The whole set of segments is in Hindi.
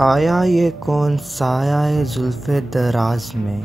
आया ये कौन साया है जुल्फ़ दराज में?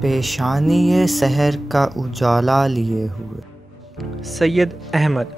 पेशानी ये शहर का उजाला लिए हुए। सैयद अहमद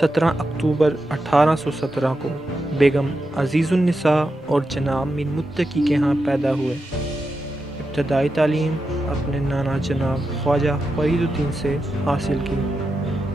17 अक्टूबर 1817 को बेगम अजीज़ुन्निसा और जनाब मिन मुत्तकी के यहाँ पैदा हुए। इब्तदाई तालीम अपने नाना जनाब ख्वाजा फरीदुद्दीन से हासिल की,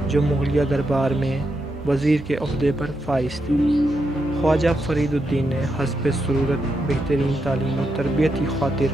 जो मुगलिया दरबार में वज़ीर के अहदे पर फाइज थे। ख्वाजा फरीदुद्दीन ने हसब सूरत बेहतरीन तालीम और तरबियत खातिर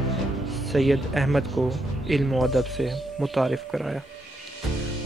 सैयद अहमद को इल्म अदब से मुतारफ़ कराया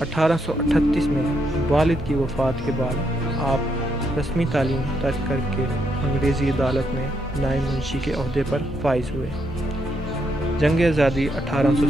1838 में वालिद की वफ़ात के बाद आप रस्मी तालीम तर्क करके अंग्रेज़ी अदालत में नायब मुंशी के अहदे पर फाइज हुए जंग आज़ादी अठारह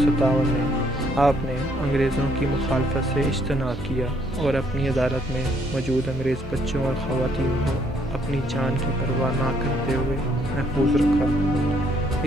में आपने अंग्रेज़ों की मुखालफत से इज्तनाब किया और अपनी अदालत में मौजूद अंग्रेज़ बच्चों और ख़वान को अपनी जान की परवाह ना करते हुए महफूज रखा।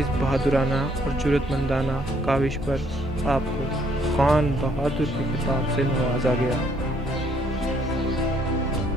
इस बहादुराना और जरूरतमंदाना काविश पर आपको खान बहादुर की किताब से नवाजा गया।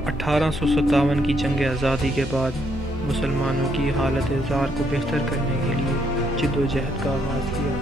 अठारह सौ सतावन की जंग आज़ादी के बाद मुसलमानों की हालत इजार को बेहतर करने के लिए जदोजहद का आगाज़ किया।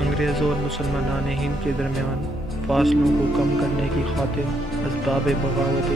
अंग्रेज़ों और मुसलमान हिंद के दरमियान फासलों को कम करने की खातिर इसबाब बगावत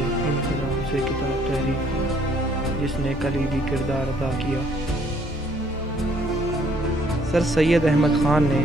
नाम से किताब तहरीर जिसने कलीदी किरदार अदा किया। सर सैयद अहमद ख़ान ने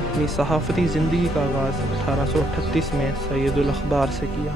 अपनी सहाफ़ती ज़िंदगी का आगाज़ अठारह सौ अठतीस में सैदुल अखबार से किया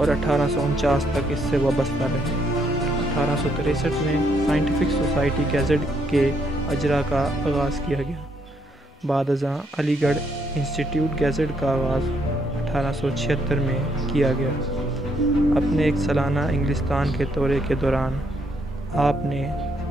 और अठारह सौ उनचास तक इससे वाबस्ता रहे। अठारह सौ तिरसठ में साइंटिफिक सोसाइटी गैजेट के अजरा का आगाज़ किया गया। बाद अलीगढ़ इंस्टीट्यूट गैजेट का आगाज़ अठारह सौ छिहत्तर में किया गया। अपने एक सालाना इंग्लिस्तान के दौरे के दौरान आपने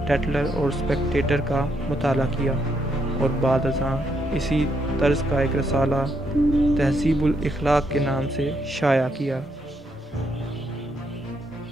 टेटलर और स्पेक्टेटर का मताल किया और बाद इसी तर्ज का एक रसाला तहसीबुल अखलाक के नाम से शाया किया।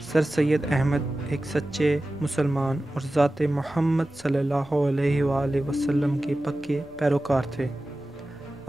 सर सैद अहमद एक सच्चे मुसलमान और ज़ात मोहम्मद सल्लल्लाहु अलैहि वसल्लम के पक्के पैरोकार थे।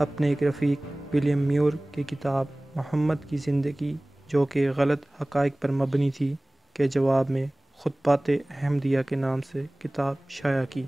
अपने एक रफ़ीक विलियम म्यूर की किताब मोहम्मद की ज़िंदगी, जो कि गलत हक़ पर मबनी थी, के जवाब में ख़ुतबात अहमदिया के नाम से किताब शाया की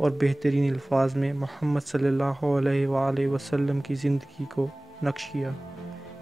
और बेहतरीन अल्फाज में मोहम्मद अलैहि वसल्लम की ज़िंदगी को नक्श किया।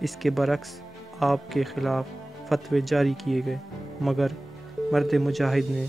इसके बरक्स आपके ख़िलाफ़ फतवे जारी किए गए, मगर मर्द मुजाहिद ने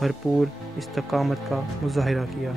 भरपूर इस्तकामत का मुजाहरा किया।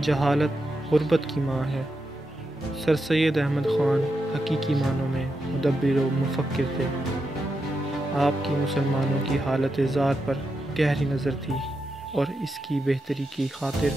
जहालत गुरबत की माँ है। सर सैद अहमद ख़ान हकीकी मानों में मुदबिर मुफक्र थे। आपकी मुसलमानों की हालत ज़ार पर गहरी नज़र थी और इसकी बेहतरी की खातिर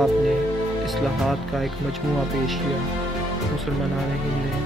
आपने असलाहत का एक मजमू पेश किया। मुसलमान हिंद ने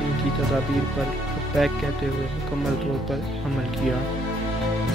इनकी तदाबीर पर पैक कहते हुए मुकम्मल तौर पर अमल किया।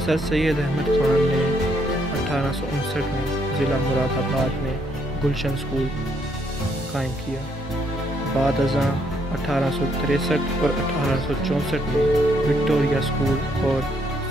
सर सैद अहमद ख़ान ने अठारह सौ उनसठ में ज़िला मुरादाबाद में गुलशन स्कूल कायम किया। बाद अज़ा अठारह और अठारह में विक्टोरिया स्कूल और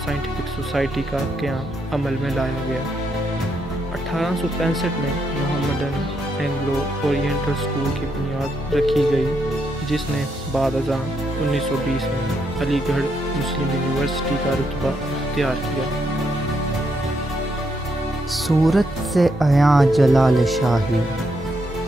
साइंटिफिक सोसाइटी का क्याम अमल में लाया गया। अठारह सौ पैंसठ में मोहम्मदन एंग्लो ओरिएंटल स्कूल की बुनियाद रखी गई, जिसने बाद सौ बीस में अलीगढ़ मुस्लिम यूनिवर्सिटी का रुतबा अख्तियार किया। सूरत से आया जलाल शाही,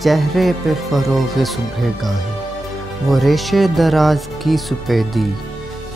चेहरे पे फरोग सुबह गाही। वो रेशे दराज की सुपेदी,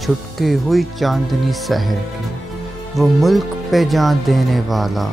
छुटकी हुई चांदनी शहर की। वो मुल्क पे जान देने वाला,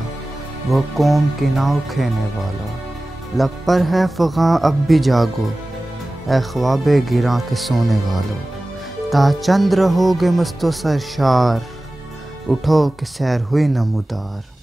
वो कौम की नाव खेने वाला। लब पर है फ़गा, अब भी जागो ए ख्वाब गिरा के सोने वालों। ता चंद रहोगे मस्तो सरशार, उठो के सैर हुई नमूदार।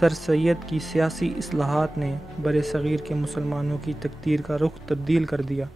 सर सैद की सियासी असलाहत ने बर सग़ीर के मुसलमानों की तकदीर का रुख तब्दील कर दिया।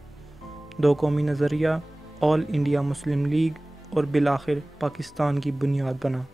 दो कौमी नज़रिया, ऑल इंडिया मुस्लिम लीग और बिलाखिर पाकिस्तान की बुनियाद बना।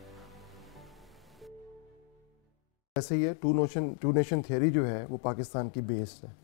ऐसे ही है two notion two nation theory जो है, वो पाकिस्तान की बेस्ड है।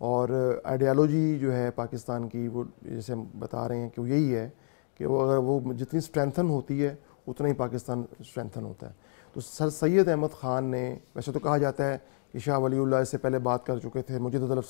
और आइडियालॉजी जो है पाकिस्तान की, वो जैसे हम बता रहे हैं कि वो यही है कि वो अगर वो जितनी स्ट्रेंथन होती है, उतना ही पाकिस्तान स्ट्रेंथन होता है। तो सर सैद अहमद ख़ान ने, वैसे तो कहा जाता है कि शाह वली इससे पहले बात कर चुके थे मुझे तो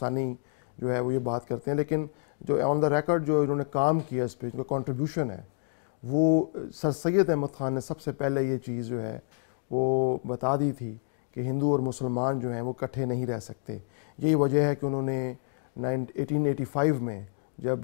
जो है वो ये बात करते हैं, लेकिन जो ऑन द रिकॉर्ड जो इन्होंने काम किया इस पर जो कंट्रीब्यूशन है, वो सर सैद अहमद ख़ान ने सबसे पहले ये चीज़ जो है वो बता दी थी कि हिंदू और मुसलमान जो हैं वो इकट्ठे नहीं रह सकते। यही वजह है कि उन्होंने नाइन, एटीन में जब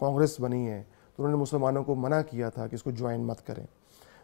कांग्रेस बनी है तो उन्होंने मुसलमानों को मना किया था कि इसको ज्वाइन मत करें।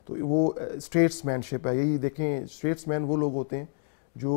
तो वो स्टेट्समैनशिप है। यही देखें स्टेट्समैन वो लोग होते हैं जो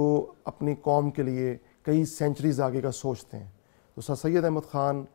अपनी कौम के लिए कई सेंचुरीज आगे का सोचते हैं। तो सर सैद अहमद ख़ान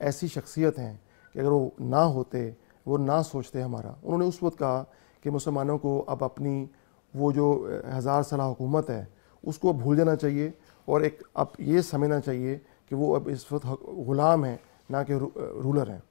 ऐसी शख्सियत हैं कि अगर वो ना होते, वो ना सोचते हमारा। उन्होंने उस वक्त कहा कि मुसलमानों को अब अपनी वो जो हज़ार साल हुकूमत है, उसको भूल जाना चाहिए और एक अब ये समझना चाहिए कि वो अब इस वक्त ग़ुलाम हैं, ना कि रूलर हैं।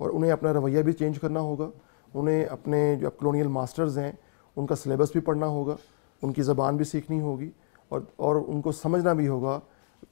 और उन्हें अपना रवैया भी चेंज करना होगा। उन्हें अपने जो कलोनियल मास्टर्स हैं, उनका सिलेबस भी पढ़ना होगा, उनकी ज़बान भी सीखनी होगी और और उनको समझना भी होगा,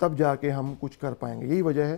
तब जाके हम कुछ कर पाएँगे। यही वजह है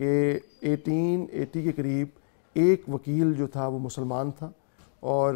कि 1880 के करीब एक वकील जो था, वो मुसलमान था और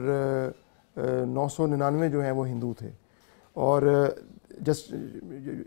नौ सौ निन्यानवे जो हैं वो हिंदू थे। और, जस्ट,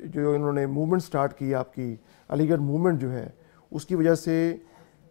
जो इन्होंने मूवमेंट स्टार्ट की, आपकी अलीगढ़ मूवमेंट जो है, उसकी वजह से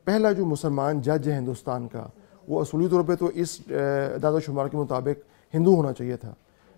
पहला जो मुसलमान जज है हिंदुस्तान का वो असूली तौर पे तो इस दादा के मुताबिक हिंदू होना चाहिए था।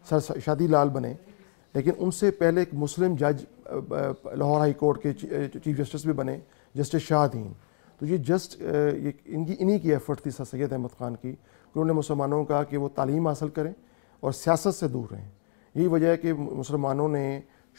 सर शादी लाल बने। लेकिन उनसे पहले एक मुस्लिम जज लाहौर हाई कोर्ट के चीफ जस्टिस भी बने, जस्टिस शाहदीन तो ये जस्ट ये इनकी, इन्हीं की एफर्ट थी सर सैद अहमद ख़ान की, कि उन्होंने मुसलमानों का, कि वो तालीम हासिल करें और सियासत से दूर रहें। यही वजह है कि मुसलमानों ने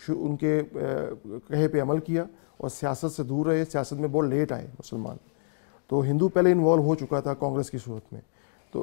उनके कहे पे अमल किया और सियासत से दूर रहे, सियासत में बहुत लेट आए मुसलमान। तो हिंदू पहले इन्वॉल्व हो चुका था कांग्रेस की सूरत में। तो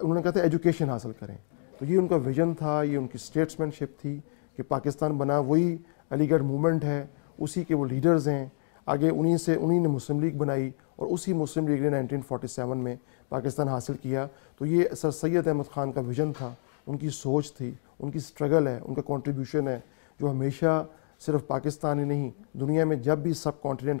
उन्होंने कहा था एजुकेशन हासिल करें। तो ये उनका विजन था, ये उनकी स्टेट्समैनशिप थी कि पाकिस्तान बना, वही अलीगढ़ मूवमेंट है, उसी के वो लीडर्स हैं। आगे उन्हीं से, उन्हीं ने मुस्लिम लीग बनाई और उसी मुस्लिम लीग ने 1947 में पाकिस्तान हासिल किया। तो ये सर सैद अहमद ख़ान का विजन था, उनकी सोच थी, उनकी स्ट्रगल है, उनका कंट्रीब्यूशन है, जो हमेशा सिर्फ़ पाकिस्तान ही नहीं, दुनिया में जब भी सब कॉन्टिनेंट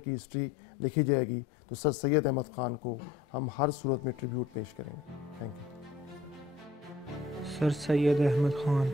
की हिस्ट्री लिखी जाएगी तो सर सैद अहमद ख़ान को हम हर सूरत में ट्रिब्यूट पेश करेंगे। Thank you sir Syed Ahmad Khan,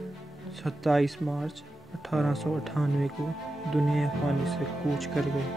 सत्ताईस मार्च अठारह सौ अठानवे को दुनिया खानी से कूच कर गए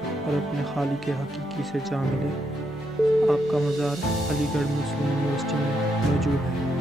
और अपने खाली के हकीकी से जा मिले आपका मज़ार अलीगढ़ मुस्लिम यूनिवर्सिटी में मौजूद है।